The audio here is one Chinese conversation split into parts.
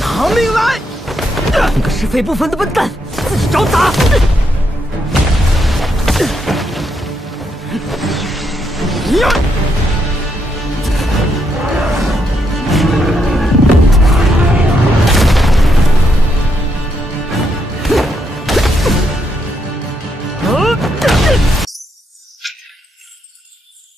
拿命来！你个是非不分的笨蛋，自己找打！呀！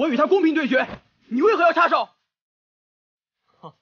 我与他公平对决，你为何要插手？哼，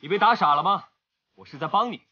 你被打傻了吗？我是在帮你。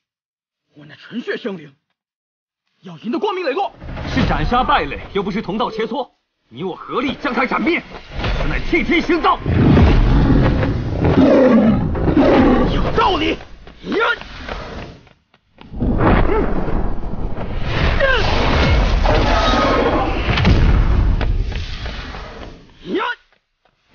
我乃纯血生灵，要赢得光明磊落。是斩杀败类，又不是同道切磋。你我合力将他斩灭，此乃替天行道。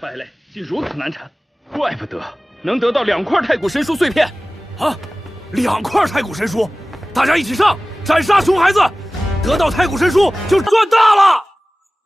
败类竟如此难缠，怪不得能得到两块太古神书碎片。啊，两块太古神书，大家一起上，斩杀熊孩子，得到太古神书就赚大了。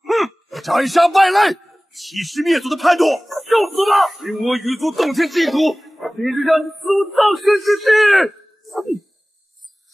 哼，斩杀败类，欺师灭祖的叛徒，受死吧！令我羽族洞天净土，今日让你死无葬身之地！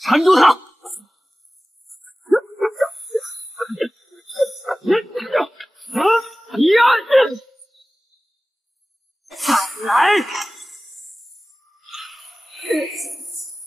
缠住他！啊！呀！再来！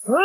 啊！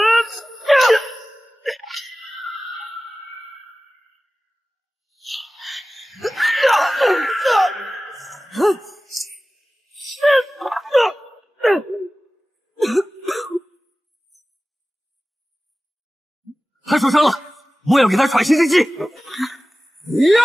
他受伤了，莫要给他喘息之机。呀！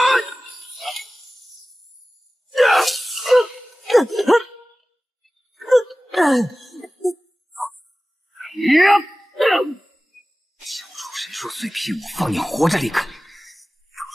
交出神树碎片，我放你活着离开。搞了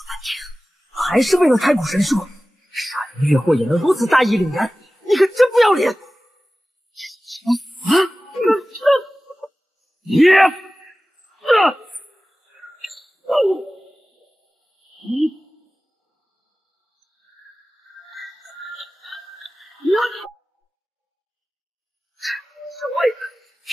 半天，还是为了太古神树，杀人越货也能如此大义凛然，你可真不要脸！啊！耶！啊！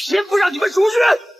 偏不让你们出去！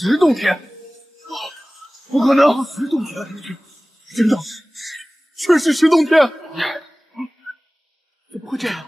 石洞天，不可能！石洞天，真的，确实石洞天，怎么会这样？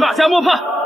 大家莫怕。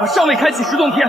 我尚未开启十洞天，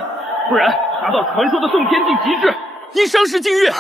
不然达到传说的洞天境极致，因伤势禁月。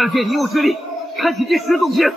看见你我之力，开启第十洞天。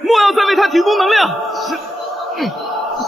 莫要再为他提供能量。是，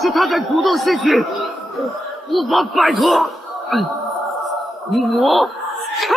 是他在主动失去，无法摆脱。我开！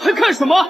还看什么？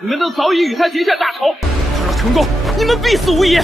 你们都早已与他结下大仇，他若成功，你们必死无疑。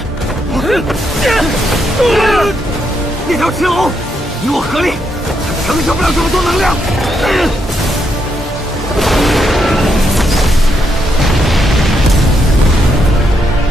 那条赤龙你我合力，他承受不了这么多能量。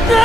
可恶！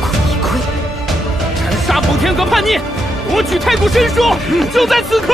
功亏一篑！斩杀普天阁叛逆，夺取太古神书，就在此刻！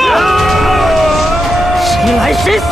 谁来谁死！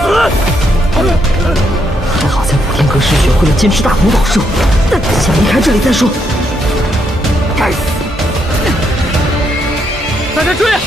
还好在普天阁时学会了坚持大红宝术，先离开这里再说。该死！大家追啊！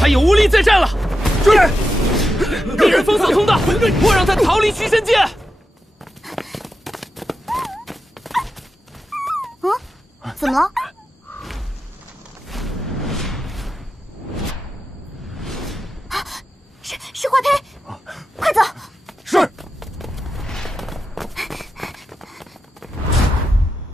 他有无力再战了！追！敌人封锁通道，莫让他逃离虚神界。嗯，怎么了？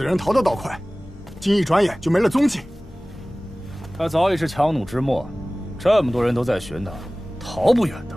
此人逃得倒快，竟一转眼就没了踪迹。他早已是强弩之末，这么多人都在寻他，逃不远的。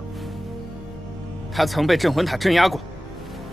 他曾被镇魂塔镇压过，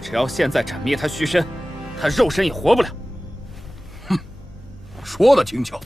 只要现在斩灭他虚身，他肉身也活不了。哼，说的轻巧。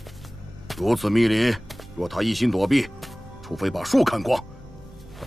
如此密林，若他一心躲避，除非把树砍光，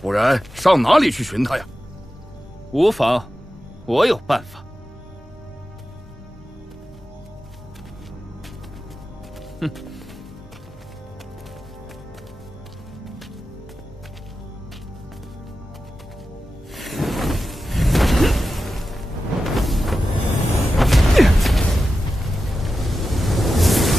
不然上哪里去寻他呀？无妨，我有办法。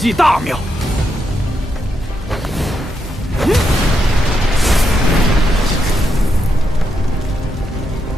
此计大妙！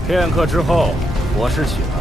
片刻之后，火势起来，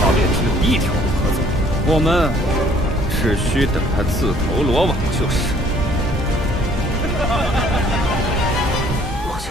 他便只有一条路可走。我们。只需等他自投罗网就是。老九，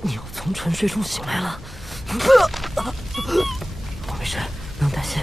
你又从沉睡中醒来了。我没事，不用担心。